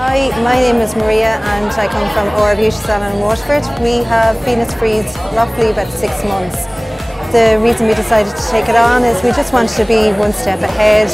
Hi, my name is Maria and I come from Aura Beauty Salon in Waterford. We have Venus Freeze roughly about six months. The reason we decided to take it on is we just wanted to be one step ahead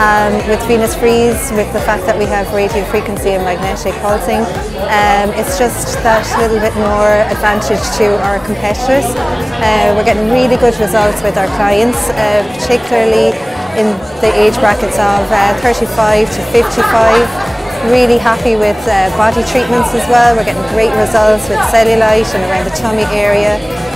um, with Venus Freeze, with the fact that we have radio frequency and magnetic pulsing. Um, it's just that little bit more advantage to our competitors. Uh, we're getting really good results with our clients, uh, particularly in the age brackets of uh, 35 to 55 really happy with uh, body treatments as well. We're getting great results with cellulite and around the tummy area.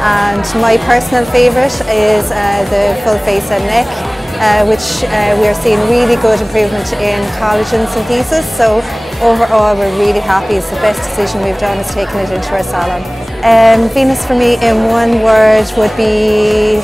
And my personal favourite is uh, the full face and neck, uh, which uh, we are seeing really good improvement in collagen synthesis. So overall, we're really happy. It's the best decision we've done is taking it into our salon. Um, Venus for me in one word would be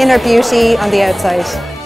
inner beauty on the outside.